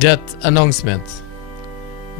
Death announcement.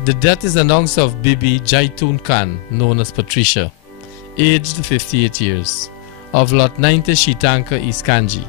The death is announced of Bibi Jaitoon Khan, known as Patricia, aged 58 years, of Lot 90 Sheet Anchor East Canje,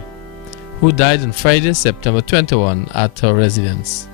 who died on Friday, September 21 at her residence.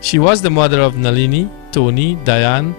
She was the mother of Nalini, Tony, Diane,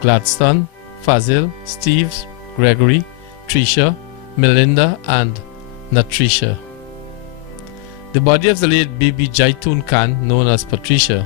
Gladstone, Fazil, Steve, Gregory, Tricia, Melinda, and Natrisha. The body of the late Bibi Jaitoon Khan, known as Patricia,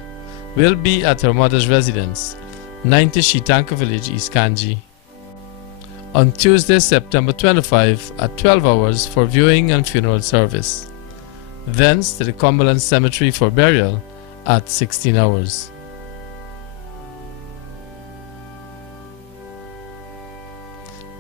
will be at her mother's residence, 90 Sheet Anchor Village, East Canje, on Tuesday, September 25 at 12 hours for viewing and funeral service. Thence to the Cumberland Cemetery for burial at 16 hours.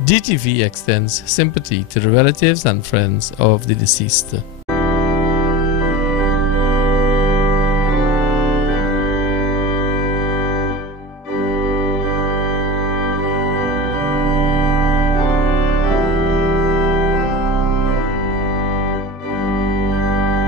DTV extends sympathy to the relatives and friends of the deceased.